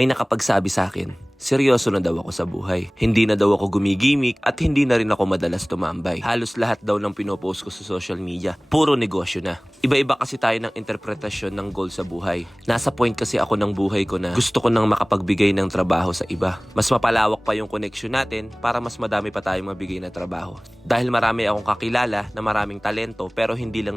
may nakapagsabi sa akin, seryoso na daw ako sa buhay. Hindi na daw ako gumigimik at hindi na rin ako madalas tumambay. Halos lahat daw ng pinopost ko sa social media, puro negosyo na. Iba-iba kasi tayo ng interpretasyon ng goal sa buhay. Nasa point kasi ako ng buhay ko na gusto ko nang makapagbigay ng trabaho sa iba. Mas mapalawak pa yung connection natin para mas madami pa tayong mabigay na trabaho. Dahil marami akong kakilala na maraming talento pero hindi lang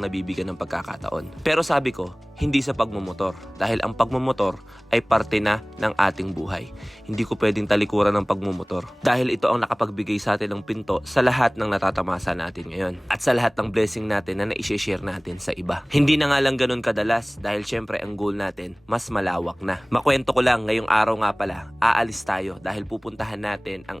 nabibigyan ng pagkakataon. Pero sabi ko, hindi sa pagmumotor. Dahil ang pagmumotor ay parte na ng ating buhay. Hindi ko pwedeng talikuran ng pagmumotor. Dahil ito ang nakapagbigay sa atin ng pinto sa lahat ng natatamasa natin ngayon. At sa lahat ng blessing natin na na-share natin sa iba. Hindi na nga lang ganun kadalas dahil syempre ang goal natin mas malawak na. Makwento ko lang ngayong araw nga pala, aalis tayo dahil pupuntahan natin ang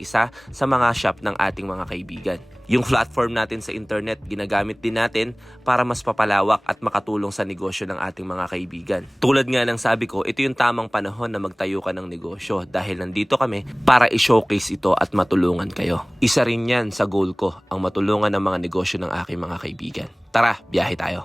isa sa mga shop ng ating mga kaibigan. Yung platform natin sa internet, ginagamit din natin para mas papalawak at makatulong sa negosyo ng ating mga kaibigan. Tulad nga ng sabi ko, ito yung tamang panahon na magtayo ka ng negosyo dahil nandito kami para i-showcase ito at matulungan kayo. Isa rin yan sa goal ko, ang matulungan ng mga negosyo ng aking mga kaibigan. Tara, biyahe tayo.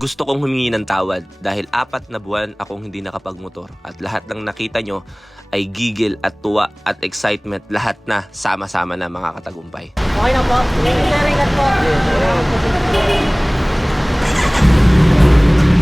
Gusto kong humingi ng tawad dahil apat na buwan akong hindi nakapagmotor at lahat ng nakita nyo ay gigil at tuwa at excitement lahat na sama-sama na mga katagumpay. Okay na po. Sir, ingat po.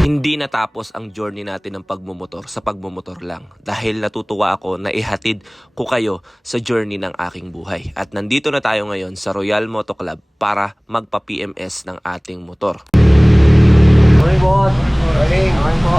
Hindi natapos ang journey natin ng pagmumotor sa pagmumotor lang dahil natutuwa ako na ihatid ko kayo sa journey ng aking buhay. At nandito na tayo ngayon sa Royal Moto Club para magpa-PMS ng ating motor. Morning, boss. Morning. Morning po.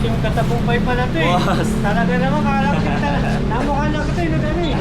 Yung katabumpay pala to eh. Boss. Talaga naman, kala ko kita. Namukha lang kita yung ano eh.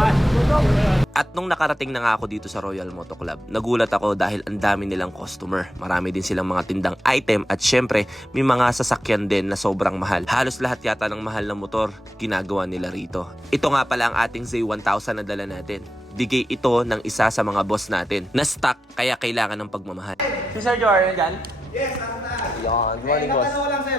Ah, tutok. At nung nakarating na nga ako dito sa Royal Moto Club, nagulat ako dahil ang dami nilang customer. Marami din silang mga tindang item at syempre may mga sasakyan din na sobrang mahal. Halos lahat yata ng mahal na motor ginagawa nila rito. Ito nga pala ang ating Z1000 na dala natin. Bigay ito ng isa sa mga boss natin na stock kaya kailangan ng pagmamahal. Si Sir Joel dyan? Yes, ano na? Yan. Good morning, Eh, boss. natanong lang sir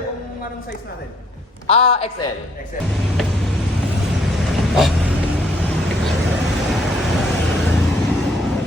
kung anong size natin. Ah, XL. XL.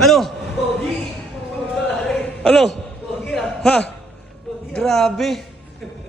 Ano? Ano? Ha? Grabe.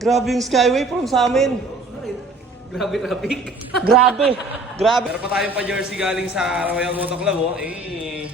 Grabe yung Skyway from sa amin. Grabe traffic. Grabe. Grabe. Meron pa tayong pa-jersey galing sa Royal Moto Club, oh. Eh.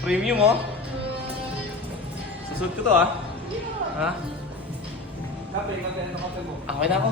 Premium, oh. Susud ko to, ah. Ha? Kape, kape, ano kape mo? Okay na ako.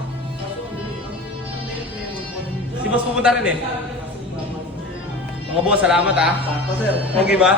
Si boss pupunta rin eh. Mga boss, salamat ah. Sakto sir. Okay ba?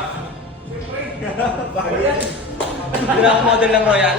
Hindi na ako model ng Royal?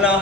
Ano?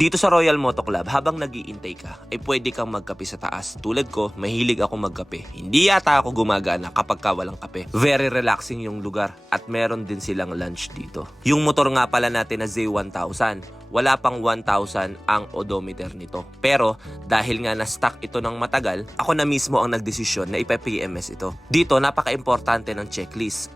Dito sa Royal Moto Club, habang nagiintay ka, ay pwede kang magkape sa taas. Tulad ko, mahilig ako magkape. Hindi yata ako gumagana kapag ka walang kape. Very relaxing yung lugar at meron din silang lunch dito. Yung motor nga pala natin na Z1000, wala pang 1,000 ang odometer nito. Pero dahil nga na-stuck ito ng matagal, ako na mismo ang nagdesisyon na ipa-PMS ito. Dito, napaka-importante ng checklist.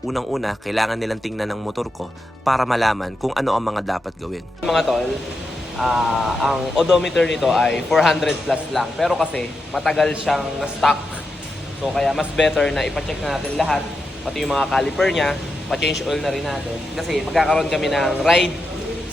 Unang-una, kailangan nilang tingnan ng motor ko para malaman kung ano ang mga dapat gawin. Mga tol, ah, ang odometer nito ay 400 plus lang. Pero kasi, matagal siyang na-stock. So, kaya mas better na ipacheck na natin lahat. Pati yung mga caliper niya, pa-change oil na rin natin. Kasi magkakaroon kami ng ride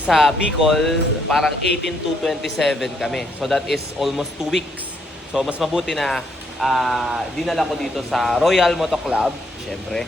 sa Bicol, parang 18 to 27 kami. So, that is almost 2 weeks. So, mas mabuti na ah, dinala ko dito sa Royal Moto Club, syempre,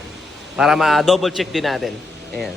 para ma-double check din natin. Ayan.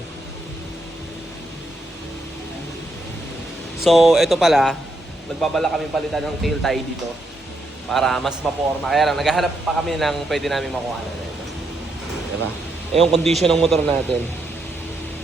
So, ito pala, nagbabala kami palitan ng tail tie dito para mas maporma. Kaya lang, naghahanap pa kami ng pwede namin makuha na ito. Diba? Eh, yung condition ng motor natin.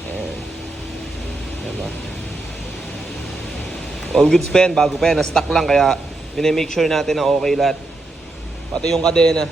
Ayan. Diba? All goods pa yan, bago pa yan. Na-stock lang, kaya Mine-make sure natin na okay lahat. Pati yung kadena.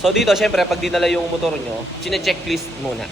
So dito, syempre, pag dinala yung motor nyo, chine-checklist muna.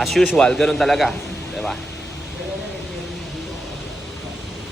As usual, ganun talaga. Diba?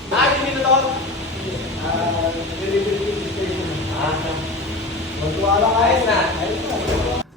Ah, dito to.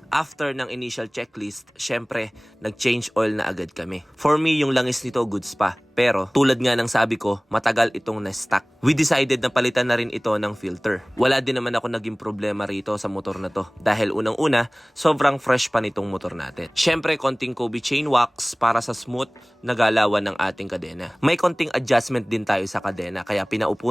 After ng initial checklist, syempre, nag-change oil na agad kami. For me, yung langis nito goods pa. Pero, tulad nga ng sabi ko, matagal itong na-stuck. We decided na palitan na rin ito ng filter. Wala din naman ako naging problema rito sa motor na to. Dahil unang-una, sobrang fresh pa nitong motor natin. Syempre, konting Kobe chain wax para sa smooth na galawan ng ating kadena. May konting adjustment din tayo sa kadena, kaya pinaupo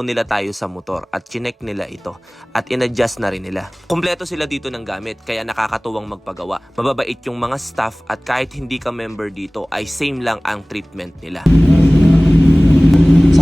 nila tayo sa motor at chinek nila ito. At in-adjust na rin nila. Kompleto sila dito ng gamit, kaya nakakatuwang magpagawa. Mababait yung mga staff at kahit hindi ka member dito ay same lang ang treatment nila.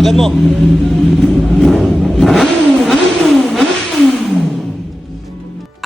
Sagan mo.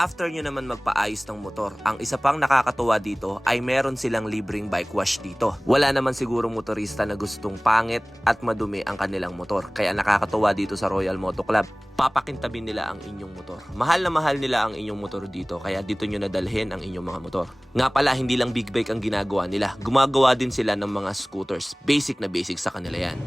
After nyo naman magpaayos ng motor, ang isa pang nakakatuwa dito ay meron silang libreng bike wash dito. Wala naman siguro motorista na gustong pangit at madumi ang kanilang motor. Kaya nakakatuwa dito sa Royal Moto Club. Papakintabin nila ang inyong motor. Mahal na mahal nila ang inyong motor dito kaya dito nyo nadalhin ang inyong mga motor. Nga pala, hindi lang big bike ang ginagawa nila. Gumagawa din sila ng mga scooters. Basic na basic sa kanila yan.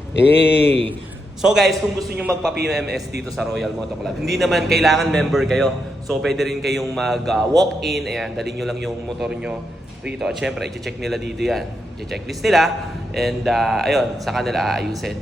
Hey! So guys, kung gusto nyo magpa-PMS dito sa Royal Moto Club, hindi naman kailangan member kayo. So pwede rin kayong mag-walk-in, ayan, dali nyo lang yung motor nyo rito. At syempre, i-check nila dito yan. I-checklist nila. And uh, ayun, sa kanila aayusin.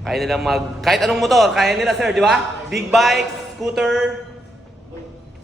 Kaya nilang mag... Kahit anong motor, kaya nila sir, di ba? Big bikes, scooter,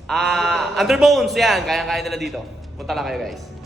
ah underbones, yan. Kaya-kaya nila dito. Punta lang kayo guys.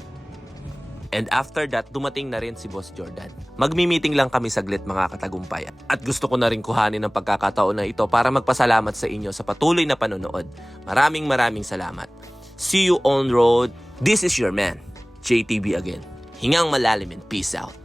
And after that, dumating na rin si Boss Jordan. Magmi-meeting lang kami saglit mga katagumpay. At gusto ko na rin kuhanin ng pagkakataon na ito para magpasalamat sa inyo sa patuloy na panonood. Maraming maraming salamat. See you on road. This is your man, JTB again. Hingang malalim and peace out.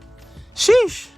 Sheesh!